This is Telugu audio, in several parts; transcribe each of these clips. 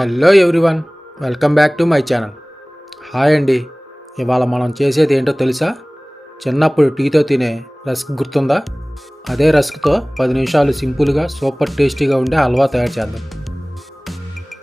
Hello everyone welcome back to my channel. Hi అండి ఇవాళ మనం చేసేది ఏంటో తెలుసా? చిన్నప్పుడు టీతో తినే రస్క్ గుర్తుందా? అదే రస్క్తో పది నిమిషాలు సింపుల్గా సూపర్ టేస్టీగా ఉండే హల్వా తయారు చేద్దాం.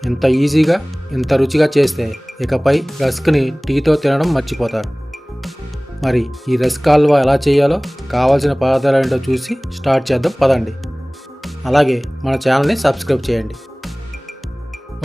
ఇంత ఈజీగా ఇంత రుచిగా చేస్తే ఇకపై రస్క్ని టీతో తినడం మర్చిపోతారు. మరి ఈ రస్క్ హల్వా ఎలా చేయాలో కావాల్సిన పదార్థాలు ఏంటో చూసి స్టార్ట్ చేద్దాం పదండి. అలాగే మన ఛానల్ని సబ్స్క్రైబ్ చేయండి.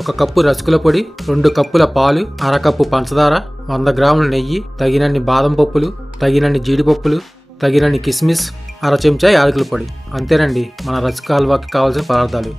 ఒక కప్పు రసుకుల పొడి రెండు కప్పుల పాలు అరకప్పు పంచదార వంద గ్రాముల నెయ్యి తగినన్ని బాదం పప్పులు తగినన్ని జీడిపప్పులు తగినన్ని కిస్మిస్ అర చెంచా యాలకుల పొడి. అంతేనండి మన రసుక హల్వాకి కావాల్సిన పదార్థాలు.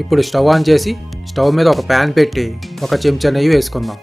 ఇప్పుడు స్టవ్ ఆన్ చేసి స్టవ్ మీద ఒక ప్యాన్ పెట్టి ఒక చెంచా నెయ్యి వేసుకుందాం.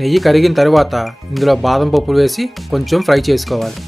నెయ్యి కరిగిన తర్వాత ఇందులో బాదం పప్పులు వేసి కొంచెం ఫ్రై చేసుకోవాలి.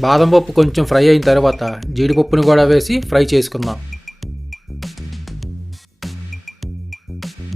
బాదం పప్పు కొంచెం ఫ్రై అయిన తర్వాత జీడిపప్పుని కూడా వేసి ఫ్రై చేసుకుందాం.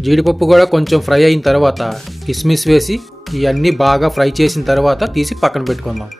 జీడిపప్పు కూడా కొంచెం ఫ్రై అయిన తర్వాత కిస్మిస్ వేసి ఇవన్నీ బాగా ఫ్రై చేసిన తర్వాత తీసి పక్కన పెట్టుకుందాం.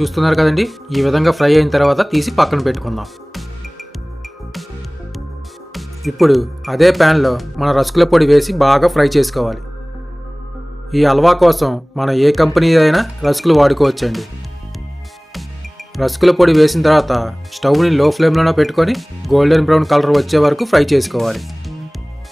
చూస్తున్నారు కదండి? ఈ విధంగా ఫ్రై అయిన తర్వాత తీసి పక్కన పెట్టుకుందాం. ఇప్పుడు అదే ప్యాన్లో మన రసుకుల పొడి వేసి బాగా ఫ్రై చేసుకోవాలి. ఈ హల్వా కోసం మనం ఏ కంపెనీ అయినా రస్కులు వాడుకోవచ్చండి. రస్కుల పొడి వేసిన తర్వాత స్టవ్ని లో ఫ్లేమ్లోనే పెట్టుకొని గోల్డెన్ బ్రౌన్ కలర్ వచ్చే వరకు ఫ్రై చేసుకోవాలి.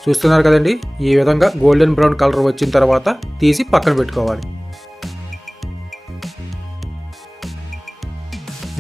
చూస్తున్నారు కదండి ఈ విధంగా గోల్డెన్ బ్రౌన్ కలర్ వచ్చిన తర్వాత తీసి పక్కన పెట్టుకోవాలి.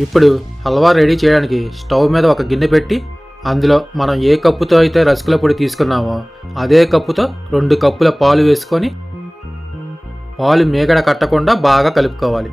ఇప్పుడు హల్వా రెడీ చేయడానికి స్టవ్ మీద ఒక గిన్నె పెట్టి అందులో మనం ఏ కప్పుతో అయితే రసగుల పొడి తీసుకున్నామో అదే కప్పుతో రెండు కప్పుల పాలు వేసుకొని పాలు మేగడ కట్టకుండా బాగా కలుపుకోవాలి.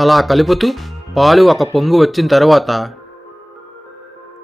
అలా కలుపుతూ పాలు ఒక పొంగు వచ్చిన తర్వాత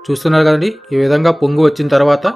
చూస్తున్నారు కదండి ఈ విధంగా పొంగు వచ్చిన తర్వాత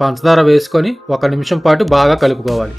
పంచదార వేసుకొని ఒక నిమిషం పాటు బాగా కలుపుకోవాలి.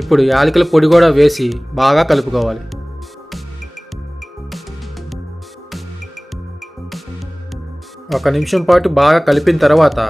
ఇప్పుడు యాలకుల పొడి కూడా వేసి బాగా కలుపుకోవాలి. ఒక నిమిషం పాటు బాగా కలిపిన తర్వాత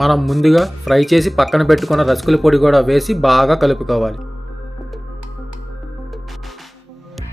మనం ముందుగా ఫ్రై చేసి పక్కన పెట్టుకున్న రసకుల పొడి కూడా వేసి బాగా కలుపుకోవాలి.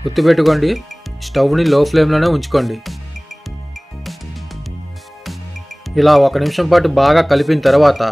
గుర్తుపెట్టుకోండి స్టవ్ని లో ఫ్లేమ్లోనే ఉంచుకోండి. ఇలా ఒక నిమిషం పాటు బాగా కలిపిన తర్వాత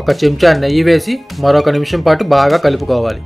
ఒక చెంచా నెయ్యి వేసి మరొక నిమిషం పాటు బాగా కలుపుకోవాలి.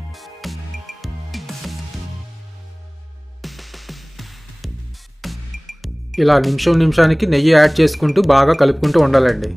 ఇలా నిమిషం నిమిషానికి నెయ్యి యాడ్ చేసుకుంటూ బాగా కలుపుకుంటూ ఉండాలండి.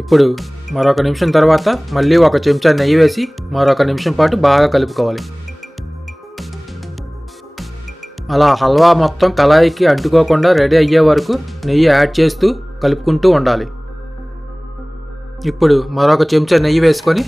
ఇప్పుడు మరొక నిమిషం తర్వాత మళ్ళీ ఒక చెంచా నెయ్యి వేసి మరొక నిమిషం పాటు బాగా కలుపుకోవాలి. అలా హల్వా మొత్తం కళాయికి అంటుకోకుండా రెడీ అయ్యే వరకు నెయ్యి యాడ్ చేస్తూ కలుపుకుంటూ ఉండాలి. ఇప్పుడు మరొక చెంచా నెయ్యి వేసుకొని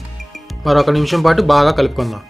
మరొక నిమిషం పాటు బాగా కలుపుకుందాం.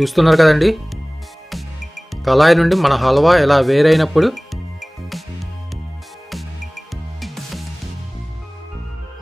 చూస్తున్నారు కదండి? కళాయి నుండి మన హల్వా ఇలా వేరైనప్పుడు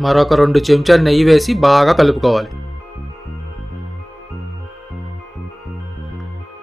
మరొక రెండు చెంచాలు నెయ్యి వేసి బాగా కలుపుకోవాలి.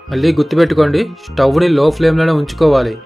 మళ్ళీ గుర్తుపెట్టుకోండి స్టవ్ని లో ఫ్లేమ్లోనే ఉంచుకోవాలి.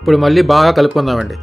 ఇప్పుడు మళ్ళీ బాగా కలుపుకుందామండి.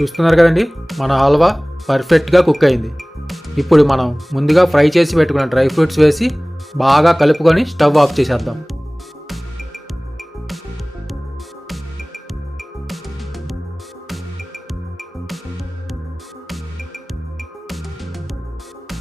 చూస్తున్నారు కదండి మన హల్వా పర్ఫెక్ట్గా కుక్ అయింది. ఇప్పుడు మనం ముందుగా ఫ్రై చేసి పెట్టుకున్న డ్రై ఫ్రూట్స్ వేసి బాగా కలుపుకొని స్టవ్ ఆఫ్ చేసేద్దాం.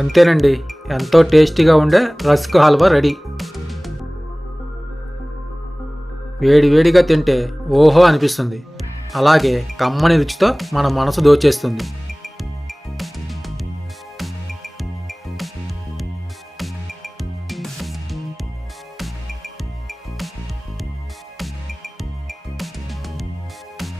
అంతేనండి ఎంతో టేస్టీగా ఉండే రస్క్ హల్వా రెడీ. వేడి వేడిగా తింటే ఓహో అనిపిస్తుంది. అలాగే కమ్మని రుచితో మన మనసు దోచేస్తుంది.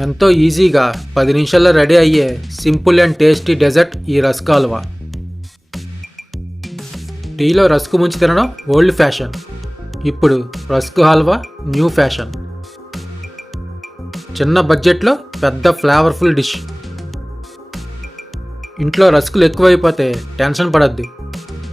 ఎంతో ఈజీగా పది నిమిషాల్లో రెడీ అయ్యే సింపుల్ అండ్ టేస్టీ డెజర్ట్ ఈ రస్కాల్వా టీలో రస్కు ముంచి తినడం ఓల్డ్ ఫ్యాషన్. ఇప్పుడు రస్కు హల్వా న్యూ ఫ్యాషన్. చిన్న బడ్జెట్లో పెద్ద ఫ్లేవర్ఫుల్ డిష్. ఇంట్లో రస్కులు ఎక్కువైపోతే టెన్షన్ పడద్దు.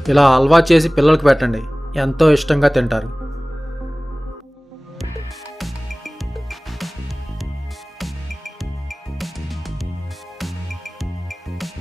ఇలా హల్వా చేసి పిల్లలకు పెట్టండి. ఎంతో ఇష్టంగా తింటారు.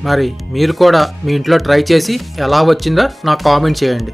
మరి మీరు కూడా మీ ఇంట్లో ట్రై చేసి ఎలా వచ్చిందో నాకు కామెంట్ చేయండి.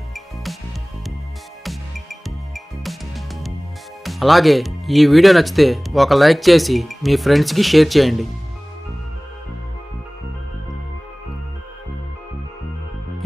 అలాగే ఈ వీడియో నచ్చితే ఒక లైక్ చేసి మీ ఫ్రెండ్స్కి షేర్ చేయండి.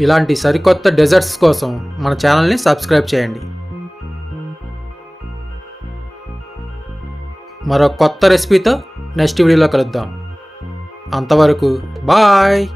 ఇలాంటి సరికొత్త డెజర్ట్స్ కోసం మన ఛానల్ని సబ్స్క్రైబ్ చేయండి. మరో కొత్త రెసిపీతో నెక్స్ట్ వీడియోలో కలుద్దాం. అంతవరకు బాయ్.